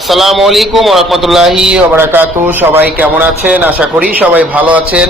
আসসালামু আলাইকুম রহমতুল্লাহি ওবরাকাত সবাই কেমন আছেন? আশা করি সবাই ভালো আছেন,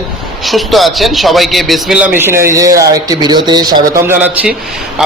সুস্থ আছেন। সবাইকে বিসমিল্লা মেশিনারিজের আরেকটি ভিডিওতে স্বাগতম জানাচ্ছি।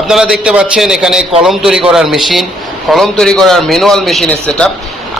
আপনারা দেখতে পাচ্ছেন এখানে কলম তৈরি করার মেশিন, কলম তৈরি করার ম্যানুয়াল মেশিনের সেট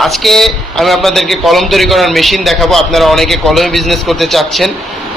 আজকে আমি আপনাদেরকে কলম তৈরি করার মেশিন দেখাবো। আপনারা অনেকে কলমে বিজনেস করতে চাচ্ছেন।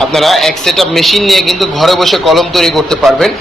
আপনারা এক সেট মেশিন নিয়ে কিন্তু ঘরে বসে কলম তৈরি করতে পারবেন।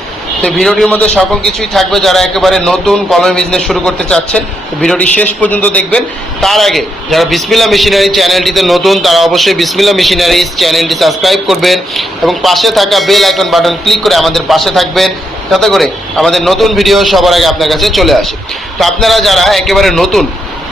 তো ভিডিওটির মধ্যে সকল কিছুই থাকবে যারা একেবারে নতুন কলমে বিজনেস শুরু করতে চাচ্ছেন। ভিডিওটি শেষ পর্যন্ত দেখবেন। তার আগে যারা বিসমিল্লা মেশিনারি চ্যানেলটিতে নতুন, তারা অবশ্যই বিসমিল্লা মেশিনারি চ্যানেলটি সাবস্ক্রাইব করবেন এবং পাশে থাকা বেল আইকন বাটন ক্লিক করে আমাদের পাশে থাকবেন। যাতে করে আমাদের নতুন ভিডিও সবার আগে আপনার কাছে চলে আসে। তো আপনারা যারা একেবারে নতুন,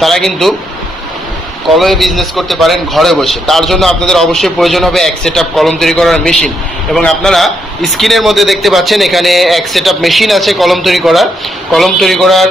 তারা কিন্তু কলমে বিজনেস করতে পারেন ঘরে বসে। তার জন্য আপনাদের অবশ্যই প্রয়োজন হবে এক সেট আপ কলম তৈরি করার মেশিন এবং আপনারা স্ক্রিনের মধ্যে দেখতে পাচ্ছেন, এখানে এক সেট আপ মেশিন আছে কলম তৈরি করার। কলম তৈরি করার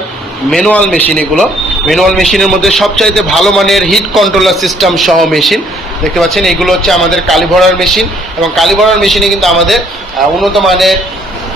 ম্যানুয়াল মেশিন এগুলো। ম্যানুয়াল মেশিনের মধ্যে সবচাইতে ভালো মানের হিট কন্ট্রোলার সিস্টেম সহ মেশিন দেখতে পাচ্ছেন, এগুলো হচ্ছে আমাদের কালি ভরার মেশিন এবং কালি ভরার মেশিনে কিন্তু আমাদের উন্নত মানের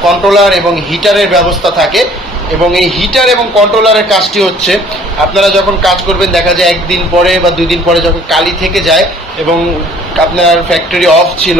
কন্ট্রোলার এবং হিটারের ব্যবস্থা থাকে। এবং এই হিটার এবং কন্ট্রোলারের কাজটি হচ্ছে, আপনারা যখন কাজ করবেন, দেখা যায় একদিন পরে বা দুই দিন পরে যখন কালি থেকে যায় এবং আপনার ফ্যাক্টরি অফ ছিল,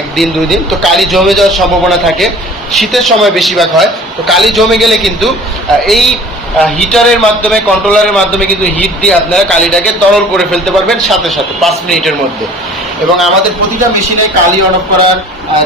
একদিন দুই দিন তো কালি জমে যাওয়ার সম্ভাবনা থাকে। শীতের সময় বেশিরভাগ হয়, তো কালি জমে গেলে কিন্তু এই হিটারের মাধ্যমে কন্ট্রোলারের মাধ্যমে কিন্তু হিট দিয়ে আপনারা কালিটাকে তরল করে ফেলতে পারবেন সাথে সাথে, পাঁচ মিনিটের মধ্যে। এবং আমাদের প্রতিটা মেশিনে কালি অন অফ করার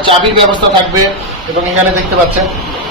চাবির ব্যবস্থা থাকবে এবং এখানে দেখতে পাচ্ছেন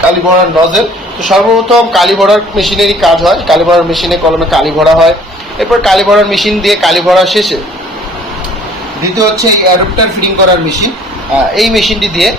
কালি ভরার নজেল তো সর্বপ্রথম কালি ভরার মেশিনেরই কাজ হয়। কালি ভরার মেশিনে কলমে কালি ভরা হয়। এরপর কালি ভরার মেশিন দিয়ে কালি ভরা শেষে দ্বিতীয় হচ্ছে অ্যাডাপ্টার ফিটিং করার মেশিন। এই মেশিনটি দিয়ে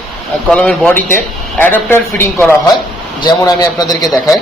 কলমের বডিতে অ্যাডাপ্টার ফিটিং করা হয়, যেমন আমি আপনাদেরকে দেখাই।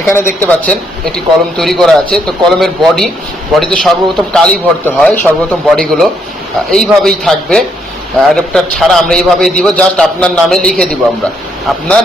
এখানে দেখতে পাচ্ছেন, একটি কলম তৈরি করা আছে। তো কলমের বডি, বডিতে সর্বপ্রথম কালি ভরতে হয়। সর্বপ্রথম বডিগুলো এইভাবেই থাকবে। অ্যাডাপ্টার ছাড়া আমরা এইভাবেই দিব। জাস্ট আপনার নামে লিখে দিব আমরা। আপনার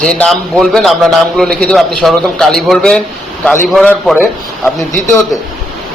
যে নাম বলবেন আমরা নামগুলো লিখে দেবো। আপনি সর্বপ্রথম কালি ভরবেন। কালি ভরার পরে আপনি দ্বিতীয়তে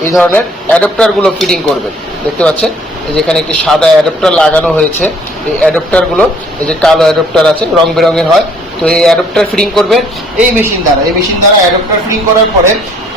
এই ধরনের অ্যাডাপ্টারগুলো ফিটিং করবেন। দেখতে পাচ্ছেন? এই যে এখানে একটি সাদা অ্যাডাপ্টার লাগানো হয়েছে। এই অ্যাডাপ্টারগুলো, এই যে কালো অ্যাডাপ্টার আছে, রং বেরঙের হয়। তো এই অ্যাডাপ্টার ফিটিং করবেন এই মেশিন দ্বারা। এই মেশিন দ্বারা অ্যাডাপ্টার ফিটিং করার পরে,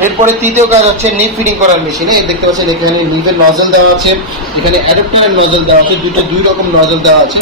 এরপরে তৃতীয় কাজ হচ্ছে নিপ ফিটিং করার মেশিনে। দেখতে পাচ্ছেন, এখানে নিপের নজল দেওয়া আছে। এখানে অ্যাডাপ্টারের নজল দেওয়া আছে। দুটো দুই রকম নজল দেওয়া আছে।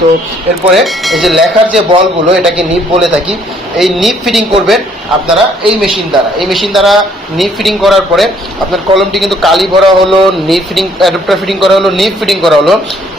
তো এরপরে এই যে লেখার যে বলগুলো, এটাকে নিপ বলে থাকি, এই নিপ ফিটিং করবেন আপনারা এই মেশিন দ্বারা। এই মেশিন দ্বারা নিপ ফিটিং করার পরে আপনার কলমটি কিন্তু কালি ভরা হলো নিপ ফিটিং অ্যাডাপ্টার ফিটিং করা হলো নিপ ফিটিং করা হলো।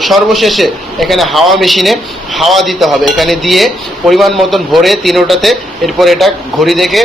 সর্বশেষে এখানে হাওয়া মেশিনে হাওয়া দিতে হবে। এখানে দিয়ে পরিমাণ মতন ভরে তিনোটাতে এরপর এটা ঘড়ি দেখে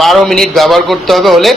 বারো মিনিট ব্যবহার করতে হবে হলে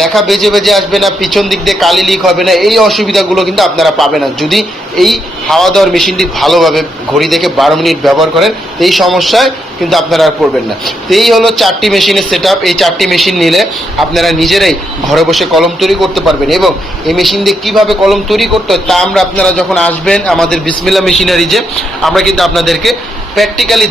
লেখা বেজে বেজে আসবে না, পিছন দিক দিয়ে কালি লিক হবে না, এই অসুবিধাগুলো কিন্তু আপনারা পাবেন না। যদি এই হাওয়া দেওয়ার মেশিনটি ভালোভাবে ঘড়ি দেখে বারো মিনিট ব্যবহার করেন, এই সমস্যায় কিন্তু আপনারা আর পড়বেন না। তো এই হলো চারটি মেশিনের সেট এই চারটি মেশিন নিলে আপনারা নিজেরাই ঘরে বসে কলম তৈরি করতে পারবেন এবং এই মেশিন দিয়ে কীভাবে কলম তৈরি করতে হয় তা আমরা আপনারা যখন আসবেন আমাদের বিসমিল্লা মেশিনারি যে, আমরা কিন্তু আপনাদেরকে প্র্যাকটিক্যালি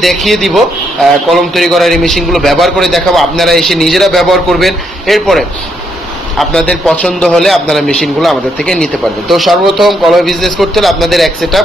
দেখিয়ে দিব কলম তৈরি করার এই মেশিনগুলো ব্যবহার করে দেখাবো, আপনারা এসে নিজেরা ব্যবহার করবেন। এরপরে আপনাদের পছন্দ হলে আপনারা মেশিনগুলো আমাদের থেকে নিতে পারবেন। তো সর্বপ্রথম কলম বিজনেস করতে হলে আপনাদের এক সেট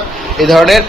এই ধরনের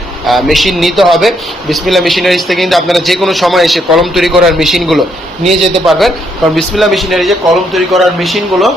মেশিন নিতে হবে। বিসমিল্লা মেশিনারিজ থেকে কিন্তু আপনারা যে কোনো সময় এসে কলম তৈরি করার মেশিনগুলো নিয়ে যেতে পারবেন। কারণ বিসমিল্লা মেশিনারিজে কলম তৈরি করার মেশিনগুলো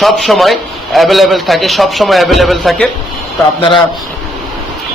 সব সময় অ্যাভেলেবেল থাকে, সব সময় অ্যাভেলেবেল থাকে। তো আপনারা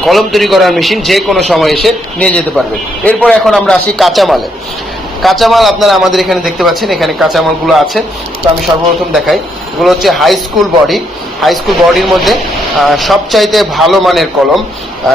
কলম তৈরি করার মেশিন যে কোনো সময় এসে নিয়ে যেতে পারবেন। এরপর এখন আমরা আসি কাঁচামালে। কাঁচামাল আপনারা আমাদের এখানে দেখতে পাচ্ছেন, এখানে কাঁচামালগুলো আছে। তো আমি সর্বপ্রথম দেখাই, এগুলো হচ্ছে high school body high school বডির মধ্যে সব সবচাইতে ভালো মানের কলম।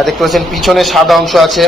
দেখতে পাচ্ছেন পিছনে সাদা অংশ আছে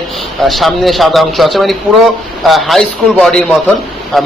সামনে সাদা অংশ আছে মানে পুরো হাই স্কুল বডির মতন।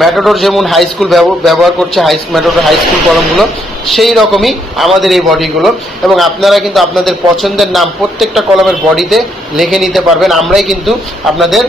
ম্যাটোডোর যেমন হাই স্কুল ব্যবহার করছে হাই ম্যাটোডোর হাই স্কুল কলমগুলো সেই রকমই আমাদের এই বডিগুলো। এবং আপনারা কিন্তু আপনাদের পছন্দের নাম প্রত্যেকটা কলমের বডিতে লিখে নিতে পারবেন। আমরাই কিন্তু আপনাদের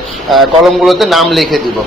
কলমগুলোতে নাম লিখে দিব।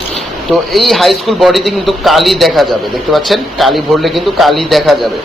তো এই হাই স্কুল বডিতে কিন্তু কালি দেখা যাবে। দেখতে পাচ্ছেন? কালি ভরলে কিন্তু কালি দেখা যাবে।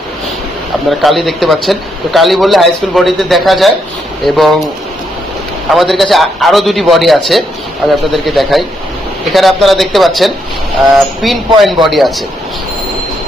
আপনারা কালি দেখতে পাচ্ছেন? তো কালি বললে হাই স্কুল বডিতে দেখা যায় এবং আমাদের কাছে আরও দুটি বডি আছে। আমি আপনাদেরকে দেখাই। এখানে আপনারা দেখতে পাচ্ছেন পিন পয়েন্ট বডি আছে।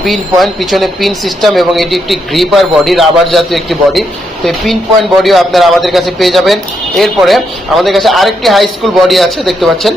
পিন পয়েন্ট পিছনে পিন সিস্টেম এবং এটি একটি গ্রিপার বডি রাবার জাতীয় একটি বডি তো এই পিন পয়েন্ট বডিও আপনারা আমাদের কাছে পেয়ে যাবেন। এরপরে আমাদের কাছে আরেকটি হাই স্কুল বডি আছে, দেখতে পাচ্ছেন।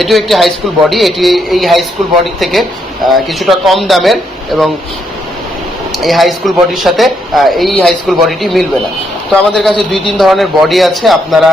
এটিও একটি হাই স্কুল বডি এটি এই হাই স্কুল বডি থেকে কিছুটা কম দামের এবং এই হাই স্কুল বডির সাথে এই হাই স্কুল বডিটি মিলবে না। তো আমাদের কাছে দুই তিন ধরনের বডি আছে। আপনারা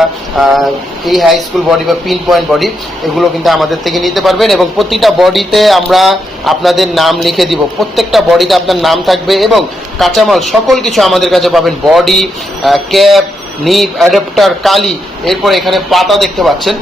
এই হাই স্কুল বডি বা পিন পয়েন্ট বডি এগুলো কিন্তু আমাদের থেকে নিতে পারবেন এবং প্রতিটা বডিতে আমরা আপনাদের নাম লিখে দিব। প্রত্যেকটা বডিতে আপনার নাম থাকবে এবং কাঁচামাল সকল কিছু আমাদের কাছে পাবেন। বডি ক্যাপ নিপ অ্যাডাপ্টার কালি, এরপর এখানে পাতা দেখতে পাচ্ছেন।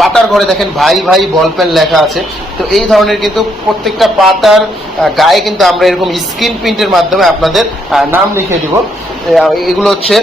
পাতার ঘরে দেখেন ভাই ভাই বল পেন লেখা আছে। তো এই ধরনের কিন্তু প্রত্যেকটা পাতার গায়ে কিন্তু আমরা এরকম স্ক্রিন প্রিন্টের মাধ্যমে আপনাদের নাম লিখে দিব। এগুলো হচ্ছে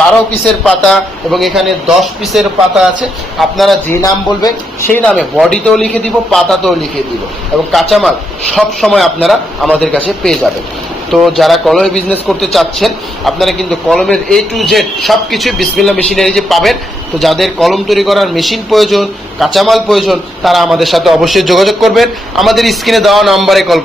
বারো পিসের পাতা এবং এখানে দশ পিসের পাতা আছে। আপনারা যে নাম বলবেন, সেই নামে বডিতেও লিখে দিব, পাতাতেও লিখে দিব। এবং কাঁচামাল সব সময় আপনারা আমাদের কাছে পেয়ে যাবেন। তো যারা কলমে বিজনেস করতে চাচ্ছেন, আপনারা কিন্তু কলমের এ টু জেড সব কিছুই বিসমিল্লা মেশিনারি যে পাবেন। তো যাদের কলম তৈরি করার মেশিন প্রয়োজন কাঁচামাল প্রয়োজন, তারা আমাদের সাথে অবশ্যই যোগাযোগ করবেন। আমাদের স্ক্রিনে দেওয়া নাম্বারে কল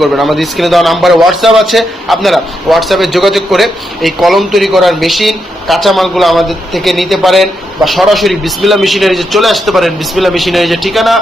করবেন। আমাদের স্ক্রিনে দেওয়া নাম্বারে হোয়াটসঅ্যাপ আছে। আপনারা হোয়াটসঅ্যাপে যোগাযোগ করে এই কলম তৈরি করার মেশিন, কাঁচামালগুলো আমাদের থেকে নিতে পারেন বা সরাসরি বিসমিল্লা মেশিনারি যে চলে আসতে পারেন বিসমিল্লা মেশিনারি যে ঠিকানা,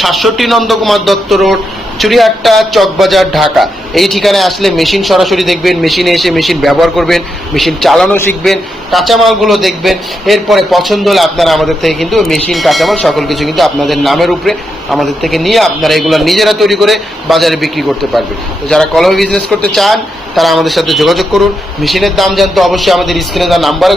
সাতষট্টি নন্দকুমার দত্ত রোড, চুরিহাট্টা, চকবাজার, ঢাকা। এই ঠিকানায় আসলে মেশিন সরাসরি দেখবেন, মেশিনে এসে মেশিন ব্যবহার করবেন, মেশিন চালানো শিখবেন, কাঁচামালগুলো দেখবেন। এরপরে পছন্দ হলে আপনারা আমাদের থেকে কিন্তু মেশিন, কাঁচামাল সকল কিছু কিন্তু আপনাদের নামের উপরে আমাদের থেকে নিয়ে আপনারা এগুলো নিজেরা তৈরি করে বাজারে বিক্রি করতে পারবেন তো যারা কলমে বিজনেস করতে চান, তারা আমাদের সাথে যোগাযোগ করুন। মেশিনের দাম জানতে অবশ্যই আমাদের স্ক্রিনে দেওয়া নাম্বারে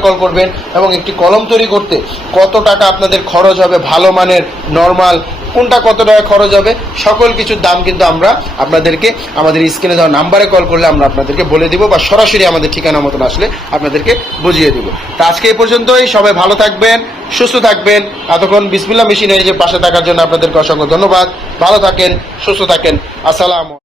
কল করবেন এবং একটি কলম তৈরি করতে কত টাকা আপনাদের খরচ হবে ভালো মানের নর্মাল কোনটা কত টাকা খরচ হবে, সকল কিছুর দাম কিন্তু আমরা আপনাদেরকে আমাদের স্ক্রিনে দেওয়া নাম্বারে কল করলে আমরা আপনাদেরকে বলে দিব বা সরাসরি আমাদের ঠিকানা মতন আসলে আপনাদেরকে বুঝিয়ে দিব। তো আজকে এই পর্যন্তই। সবাই ভালো থাকবেন। সুস্থ থাকবেন। এতক্ষণ বিসমিল্লা মেশিনের যে পাশে থাকার জন্য আপনাদেরকে অসংখ্য ধন্যবাদ। ভালো থাকেন, সুস্থ থাকেন। আসসালাম